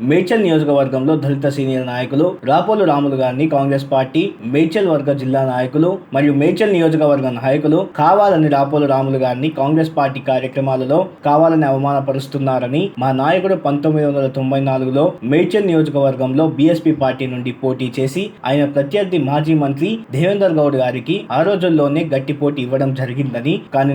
మేడ్చల్ నియోజకవర్గంలో దళిత సీనియర్ నాయకులు రాపోలు రాములు గారిని కాంగ్రెస్ పార్టీ మేడ్చల్ వర్గ జిల్లా నాయకులు మరియు మేడ్చల్ నియోజకవర్గ నాయకులు కావాలని రాపోలు రాములు గారిని కాంగ్రెస్ పార్టీ కార్యక్రమాలలో కావాలని అవమానపరుస్తున్నారని మా నాయకుడు పంతొమ్మిది వందల తొంభై నాలుగులో మేడ్చల్ నియోజకవర్గంలో బీఎస్పీ పార్టీ నుండి పోటీ చేసి ఆయన ప్రత్యర్థి మాజీ మంత్రి దేవేందర్ గౌడ్ గారికి ఆ రోజుల్లోనే గట్టి పోటీ ఇవ్వడం జరిగిందని. కానీ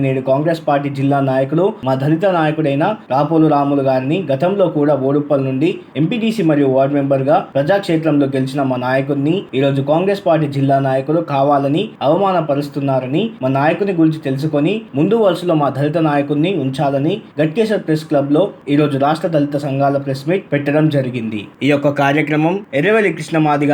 నేడు కాంగ్రెస్ పార్టీ జిల్లా నాయకులు మా దళిత నాయకుడైన రాపోలు రాములు గారిని గతంలో కూడా ఓడుప్పల్ నుండి ఎంపీటీసీ మరియు వార్డు మెంబర్గా ప్రజాక్షేత్రంలో గెలిచిన మా నాయకుడిని ఈరోజు కాంగ్రెస్ పార్టీ జిల్లా నాయకులు కావాలని అవమానపరుస్తున్నారని మా నాయకుని గురించి తెలుసుకొని ముందు వరుసలో మా దళిత నాయకుడిని ఉంచాలని గట్కేశ్వర్ ప్రెస్ క్లబ్లో ఈరోజు రాష్ట్ర దళిత సంఘాల ప్రెస్ మీట్ పెట్టడం జరిగింది. ఈ యొక్క కార్యక్రమం ఎర్రవెల్లి కృష్ణ మాదిగ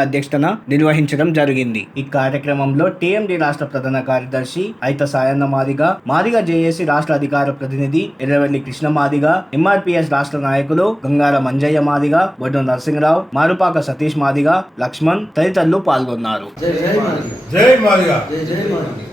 అధ్యక్షతన నిర్వహించడం జరిగింది. ఈ కార్యక్రమంలో టీఎండి రాష్ట్ర ప్రధాన కార్యదర్శి అయిత సాయన్న మాదిగ మాదిగ జేఏసీ రాష్ట్ర అధికార ప్రతినిధి ఎర్రవెల్లి కృష్ణ మాదిగ ఎంఆర్పిఎస్ రాష్ట్ర నాయకులు గంగార మంజయ్య మాదిగ బొడ్డు నరసింహరావు మారుపాక సతీష్ మాదిగ లక్ష్మణ్ తదితరులు పాల్గొన్నారు. జై జై మాదిగ. జై మాదిగా. జై జై మాదిగ.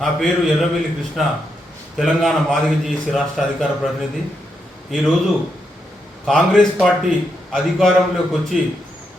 నా పేరు ఎర్రబెల్లి కృష్ణ తెలంగాణ మాదిగ జేసీ రాష్ట్ర అధికార ప్రతినిధి. ఈరోజు కాంగ్రెస్ పార్టీ అధికారంలోకి వచ్చి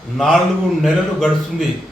నాలుగు నెలలు గడుస్తుంది.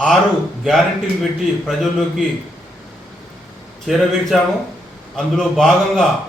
ఆరు గ్యారెంటీలు పెట్టి ప్రజల్లోకి చేరవేర్చాము. అందులో భాగంగా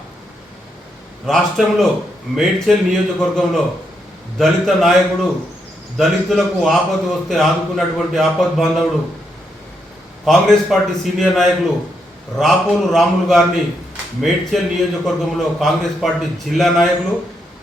రాష్ట్రంలో మేడ్చల్ నియోజకవర్గంలో దళిత నాయకుడు దళితులకు ఆపద వస్తే ఆదుకున్నటువంటి ఆపద్ బాంధవుడు కాంగ్రెస్ పార్టీ సీనియర్ నాయకులు రాపోలు రాములు గారిని మేడ్చల్ నియోజకవర్గంలో కాంగ్రెస్ పార్టీ జిల్లా నాయకులు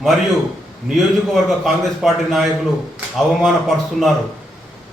మరియు నియోజకవర్గ కాంగ్రెస్ పార్టీ నాయకులు అవమానపరుస్తున్నారు.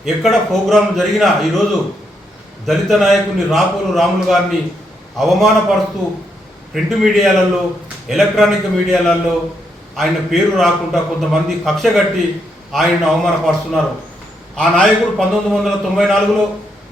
ఎక్కడ ప్రోగ్రాం జరిగినా ఈరోజు దళిత నాయకుని రాపోలు రాములు గారిని అవమానపరుస్తూ ప్రింట్ మీడియాలలో ఎలక్ట్రానిక్ మీడియాలలో ఆయన పేరు రాకుండా కొంతమంది కక్ష కట్టి ఆయన్ను అవమానపరుస్తున్నారు. ఆ నాయకుడు పంతొమ్మిది వందల తొంభై నాలుగులో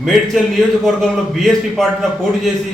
మేడ్చల్ నియోజకవర్గంలో బీఎస్పీ పార్టీన పోటీ చేసి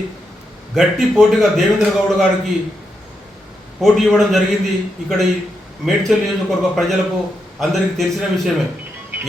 గట్టి పోటీగా దేవేంద్ర గౌడ్ గారికి పోటీ ఇవ్వడం జరిగింది. ఇక్కడ ఈ మేడ్చల్ నియోజకవర్గ ప్రజలకు అందరికీ తెలిసిన విషయమే.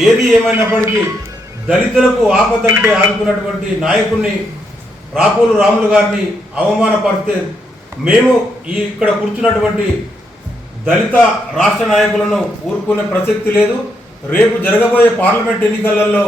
ఏది ఏమైనప్పటికీ దళితులకు ఆపదంటే ఆదుకున్నటువంటి నాయకుడిని రాపోలు రాములు గారిని అవమానపరిస్తే మేము ఈ ఇక్కడ కూర్చున్నటువంటి దళిత రాష్ట్ర నాయకులను ఊరుకునే ప్రసక్తి లేదు. రేపు జరగబోయే పార్లమెంట్ ఎన్నికలలో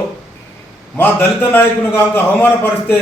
మా దళిత నాయకుని కాక అవమానపరిస్తే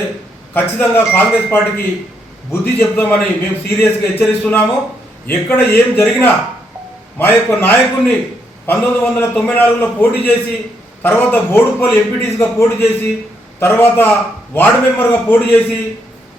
ఖచ్చితంగా కాంగ్రెస్ పార్టీకి బుద్ధి చెప్తామని మేము సీరియస్గా హెచ్చరిస్తున్నాము. ఎక్కడ ఏం జరిగినా మా యొక్క నాయకుడిని పంతొమ్మిది వందల తొంభై నాలుగులో పోటీ చేసి తర్వాత బోడుపల్లి ఎంపీటీస్గా పోటీ చేసి తర్వాత వార్డు మెంబర్గా పోటీ చేసి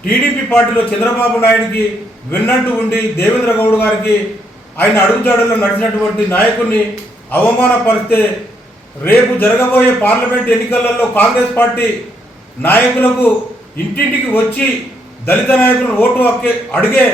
టీడీపీ పార్టీలో చంద్రబాబు నాయుడికి విన్నట్టు ఉండి దేవేంద్ర గౌడ్ గారికి ఆయన అడుగుజాడల్లో నడిచినటువంటి నాయకుడిని అవమానపరిస్తే రేపు జరగబోయే పార్లమెంట్ ఎన్నికలలో కాంగ్రెస్ పార్టీ నాయకులకు ఇంటింటికి వచ్చి దళిత నాయకులను ఓటు అక్కే అడిగే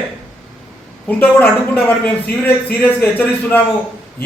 కుంట కూడా అడ్డుకుంటామని మేము సీరియస్ సీరియస్గా హెచ్చరిస్తున్నాము.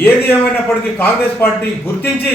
ఏది ఏమైనప్పటికీ కాంగ్రెస్ పార్టీ గుర్తించి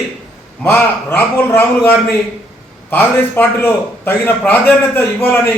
మా రాపోల్ రాములు గారిని కాంగ్రెస్ పార్టీలో తగిన ప్రాధాన్యత ఇవ్వాలని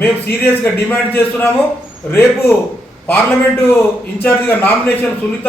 మేము సీరియస్గా డిమాండ్ చేస్తున్నాము. రేపు పార్లమెంటు ఇన్ఛార్జిగా నామినేషన్ సునీత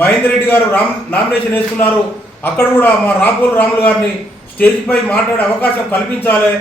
మహేందర్ రెడ్డి గారు రామ్ నామినేషన్ వేస్తున్నారు అక్కడ కూడా మా రాపోల్ రాములు గారిని స్టేజ్పై మాట్లాడే అవకాశం కల్పించాలి.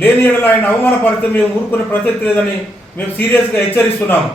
లేని ఎడల ఆయన అవమానపరిస్తే మేము ఊరుకునే ప్రసక్తి లేదని మేము సీరియస్గా హెచ్చరిస్తున్నాము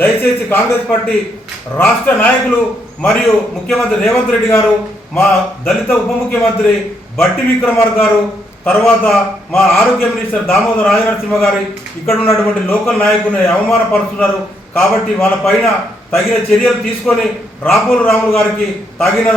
దయచేసి కాంగ్రెస్ పార్టీ రాష్ట్ర నాయకులు మరియు ముఖ్యమంత్రి రేవంత్ రెడ్డి గారు మా దళిత ఉప ముఖ్యమంత్రి బట్టి విక్రమార్ గారు తర్వాత మా ఆరోగ్య మినిస్టర్ దామోదర్ రాజనరసింహ గారి ఇక్కడ ఉన్నటువంటి లోకల్ నాయకుని అవమానపరుస్తున్నారు. కాబట్టి వాళ్ళ పైన తగిన చర్యలు తీసుకొని రాపోలు రాములు గారికి తగిన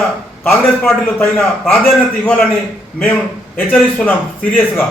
కాంగ్రెస్ పార్టీలో తగిన ప్రాధాన్యత ఇవ్వాలని మేము హెచ్చరిస్తున్నాం సీరియస్గా.